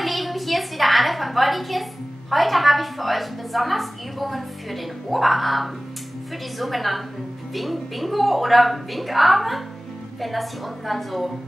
ihr Lieben, hier ist wieder Anne von Bodykiss. Heute habe ich für euch besonders Übungen für den Oberarm, für die sogenannten Bingo- oder Winkarme, wenn das hier unten dann so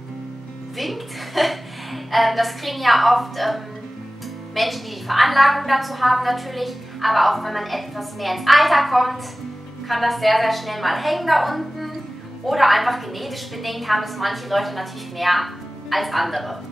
winkt. Ähm, das kriegen ja oft ähm, Menschen, die die Veranlagung dazu haben natürlich, aber auch wenn man etwas mehr ins Alter kommt, kann das sehr, sehr schnell mal hängen da unten oder einfach genetisch bedingt haben es manche Leute natürlich mehr als andere.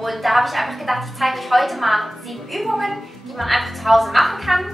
Und da habe ich einfach gedacht, ich zeige euch heute mal sieben Übungen, die man einfach zu Hause machen kann,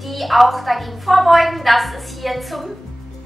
die auch dagegen vorbeugen, dass es hier zum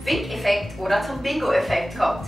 Wink-Effekt oder zum Bingo-Effekt kommt.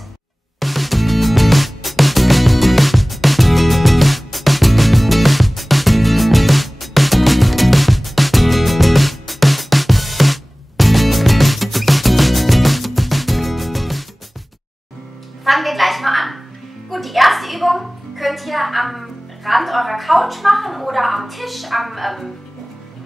Couch machen oder am Tisch, am, ähm,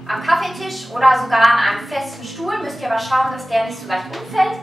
am Kaffeetisch oder sogar an einem festen Stuhl. Müsst ihr aber schauen, dass der nicht so leicht umfällt.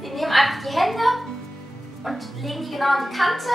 Wir nehmen einfach die Hände und legen die genau an die Kante.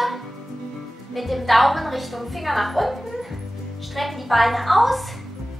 Mit dem Daumen Richtung Finger nach unten. Strecken die Beine aus.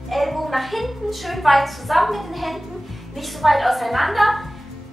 Ellbogen nach hinten, schön weit zusammen mit den Händen. Nicht so weit auseinander,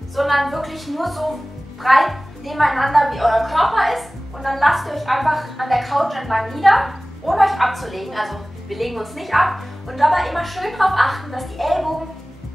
sondern wirklich nur so breit nebeneinander, wie euer Körper ist. Und dann lasst ihr euch einfach an der Couch entlang nieder, ohne euch abzulegen. Also wir legen uns nicht ab. Und dabei immer schön darauf achten, dass die Ellbogen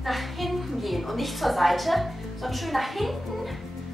nach hinten gehen und nicht zur Seite, sondern schön nach hinten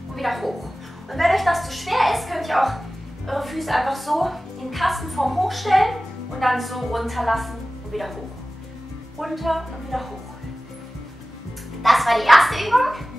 und wieder hoch. Und wenn euch das zu schwer ist, könnt ihr auch eure Füße einfach so in Kastenform hochstellen und dann so runterlassen und wieder hoch. Runter und wieder hoch. Das war die erste Übung.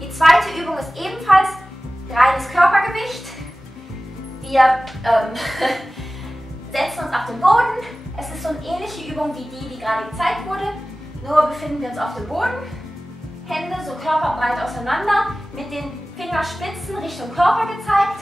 Die zweite Übung ist ebenfalls reines Körpergewicht. Wir ähm, setzen uns auf den Boden. Es ist so eine ähnliche Übung wie die, die gerade gezeigt wurde. Nur befinden wir uns auf dem Boden. Hände so körperbreit auseinander, mit den Fingerspitzen Richtung Körper gezeigt.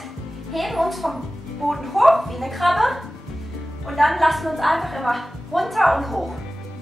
Heben uns vom Boden hoch wie eine Krabbe. Und dann lassen wir uns einfach immer runter und hoch.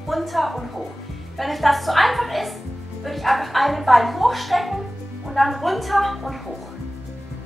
Runter und hoch. Wenn euch das zu einfach ist, würde ich einfach eine Bein hochstrecken und dann runter und hoch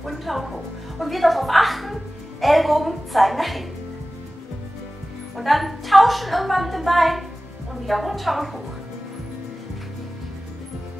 runter und hoch. Und wir darauf achten, Ellbogen zeigen nach hinten. Und dann tauschen irgendwann mit dem Bein und wieder runter und hoch.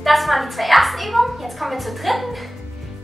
Das waren die zwei ersten Übungen. Jetzt kommen wir zur dritten.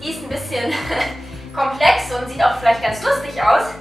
Die ist ein bisschen komplex und sieht auch vielleicht ganz lustig aus.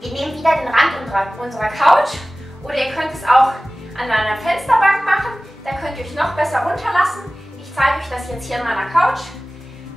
Wir nehmen wieder den Rand unserer Couch oder ihr könnt es auch an einer Fensterbank machen. Da könnt ihr euch noch besser runterlassen. Ich zeige euch das jetzt hier an meiner Couch.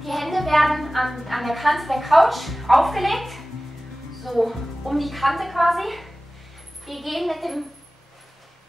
Die Hände werden an, an der Kante der Couch aufgelegt, so um die Kante quasi. Wir gehen mit dem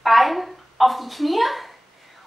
Bein auf die Knie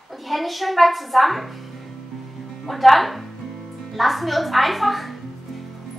und die Hände schön weit zusammen. Und dann lassen wir uns einfach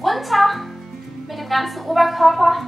runter mit dem ganzen Oberkörper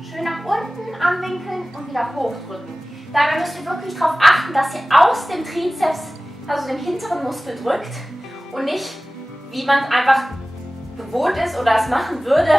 schön nach unten anwinkeln und wieder hochdrücken. Dabei müsst ihr wirklich darauf achten, dass ihr aus dem Trizeps, also dem hinteren Muskel drückt und nicht wie man es einfach gewohnt ist oder es machen würde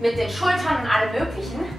mit den Schultern und allem möglichen,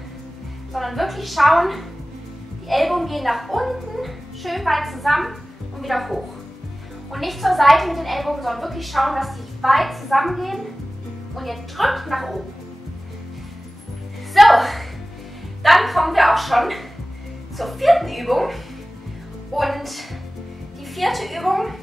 sondern wirklich schauen, die Ellbogen gehen nach unten, schön weit zusammen und wieder hoch. Und nicht zur Seite mit den Ellbogen, sondern wirklich schauen, dass die weit zusammengehen und ihr drückt nach oben. So, dann kommen wir auch schon zur vierten Übung. Und die vierte Übung,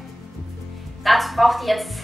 dazu braucht ihr jetzt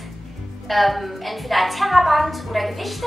ähm, entweder ein Terraband oder Gewichte.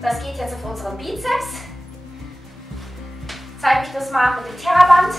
Das geht jetzt auf unseren Bizeps. Zeige euch das mal mit dem Terraband.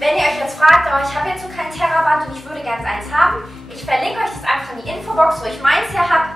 Wenn ihr euch jetzt fragt, oh, ich habe jetzt so kein Terraband und ich würde gerne eins haben, ich verlinke euch das einfach in die Infobox, wo ich meins her habe.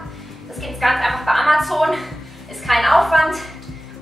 Das gibt es ganz einfach bei Amazon, ist kein Aufwand.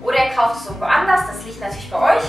Oder ihr kauft es irgendwo anders, das liegt natürlich bei euch.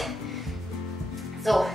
So,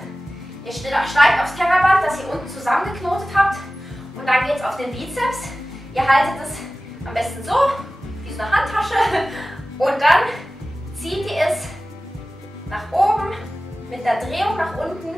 ihr steigt aufs Terraband, das ihr unten zusammengeknotet habt und dann geht es auf den Bizeps. Ihr haltet es am besten so, wie so eine Handtasche und dann zieht ihr es nach oben mit der Drehung nach unten,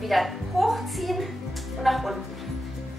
wieder hochziehen und nach unten.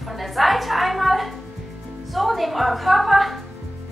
Von der Seite einmal, so neben eurem Körper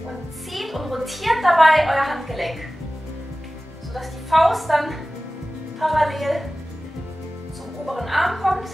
und zieht und rotiert dabei euer Handgelenk, sodass die Faust dann parallel zum oberen Arm kommt.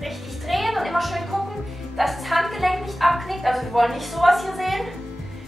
Richtig drehen und immer schön gucken, dass das Handgelenk nicht abknickt. Also wir wollen nicht sowas hier sehen,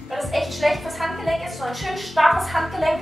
weil das echt schlecht fürs Handgelenk ist, sondern ein schön starres Handgelenk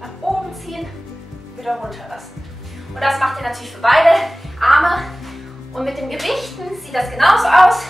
nach oben ziehen wieder runterlassen. Und das macht ihr natürlich für beide Arme. Und mit den Gewichten sieht das genauso aus.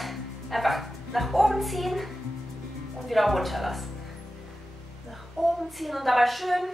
Einfach nach oben ziehen und wieder runterlassen. Nach oben ziehen und dabei schön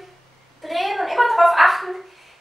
drehen und immer darauf achten,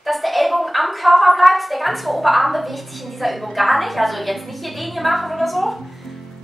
dass der Ellbogen am Körper bleibt. Der ganze Oberarm bewegt sich in dieser Übung gar nicht. Also jetzt nicht hier den hier machen oder so,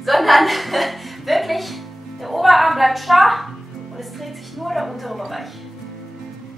sondern wirklich der Oberarm bleibt starr und es dreht sich nur der untere Bereich.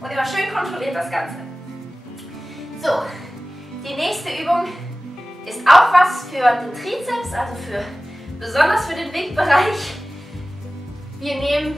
Und immer schön kontrolliert das Ganze. So, die nächste Übung ist auch was für den Trizeps, also für besonders für den Wegbereich. Wir nehmen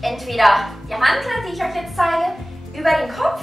entweder die Hantel, die ich euch jetzt zeige, über den Kopf.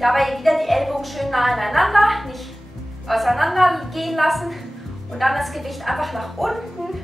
Dabei wieder die Ellbogen schön nah aneinander, nicht auseinander gehen lassen. Und dann das Gewicht einfach nach unten,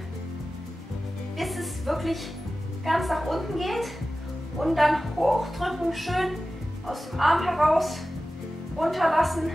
bis es wirklich ganz nach unten geht. Und dann hochdrücken, schön aus dem Arm heraus, runterlassen,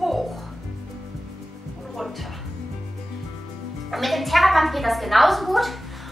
hoch und runter. Und mit dem Terraband geht das genauso gut,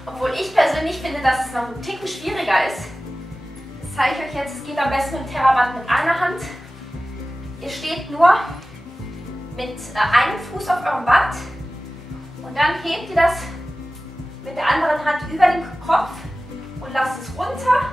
obwohl ich persönlich finde, dass es noch ein Ticken schwieriger ist. Das zeige ich euch jetzt, es geht am besten mit dem Terraband mit einer Hand. Ihr steht nur mit äh, einem Fuß auf eurem Band und dann hebt ihr das mit der anderen Hand über den Kopf und lasst es runter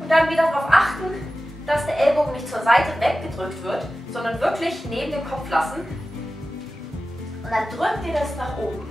und dann wieder darauf achten, dass der Ellbogen nicht zur Seite weggedrückt wird, sondern wirklich neben dem Kopf lassen. Und dann drückt ihr das nach oben.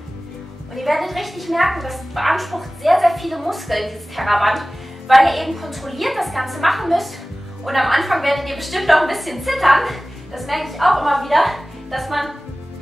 Und ihr werdet richtig merken, das beansprucht sehr, sehr viele Muskeln, dieses Terraband, weil ihr eben kontrolliert das Ganze machen müsst. Und am Anfang werdet ihr bestimmt auch ein bisschen zittern. Das merke ich auch immer wieder, dass man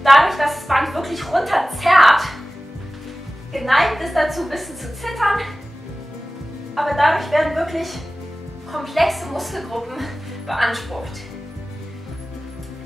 dadurch, dass das Band wirklich runterzerrt, geneigt ist dazu, ein bisschen zu zittern. Aber dadurch werden wirklich komplexe Muskelgruppen beansprucht.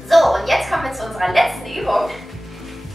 So, und jetzt kommen wir zu unserer letzten Übung.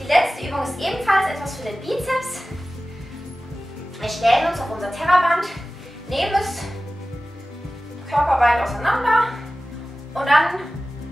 Die letzte Übung ist ebenfalls etwas für den Bizeps. Wir stellen uns auf unser Terraband, nehmen es körperweit auseinander und dann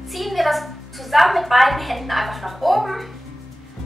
ziehen wir das zusammen mit beiden Händen einfach nach oben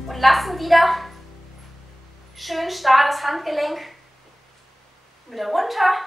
und lassen wieder schön starr das Handgelenk wieder runter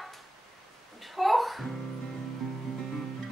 hoch.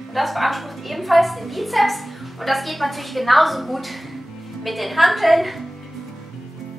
Und das beansprucht ebenfalls den Bizeps. Und das geht natürlich genauso gut mit den Hanteln.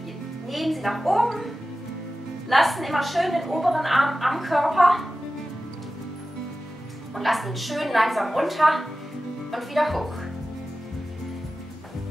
Wir nehmen sie nach oben, lassen immer schön den oberen Arm am Körper und lassen ihn schön langsam runter und wieder hoch.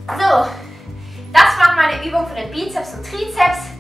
So, das waren meine Übungen für den Bizeps und Trizeps,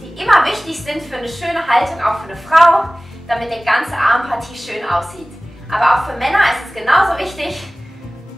die immer wichtig sind für eine schöne Haltung, auch für eine Frau damit die ganze Armpartie schön aussieht. Aber auch für Männer ist es genauso wichtig,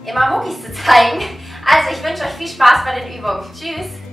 immer Muckis zu zeigen. Also ich wünsche euch viel Spaß bei den Übungen. Tschüss!